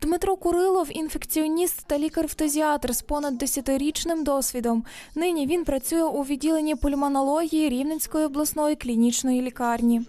Дмитро Курилов інфекціоніст та лікар-фтезіатр з понад 10-річним досвідом. Нині він працює у відділенні пульмонології Рівненської обласної клінічної лікарні.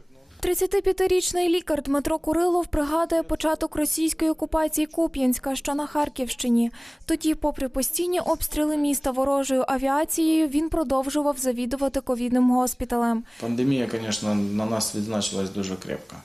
35-річний лікар Дмитро Курилов пригадує початок російської окупації Куп'янська, що на Харківщині. Тоді, попри постійні обстріли міста ворожою авіацією, він продовжував завідувати ковідним госпіталем. Пандемія, звісно, на нас відзначилась дуже крепко.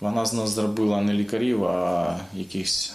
Вона з нас зробила не лікарів, а якихось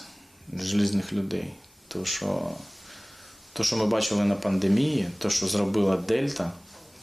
желізних людей. То, що, то, що ми бачили на пандемії, то, що зробила Дельта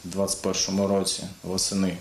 в 2021 році восени,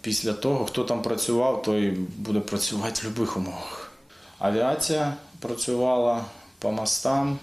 після того, хто там працював, той буде працювати в будь-яких умовах. Авіація працювала по мостам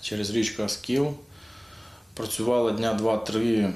через річку Аскіл. Працювала дня два-три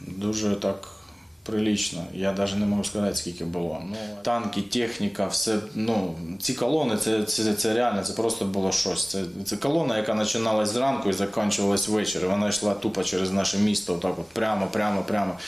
дуже так прилічно. Я навіть не можу сказати, скільки було. Ну, танки, техніка, все. Ну, ці колони, це, це, це реально, це просто було щось. Це, це колона, яка починалась зранку і закінчувалась ввечері. Вона йшла тупо через наше місто, отак от прямо, прямо, прямо.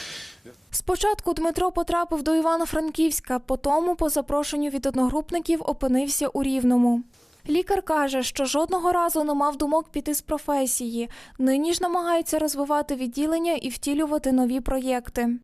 Спочатку Дмитро потрапив до Івано-Франківська, потім по запрошенню від одногрупників опинився у Рівному. Лікар каже, що жодного разу не мав думок піти з професії. Нині ж намагається розвивати відділення і втілювати нові проєкти.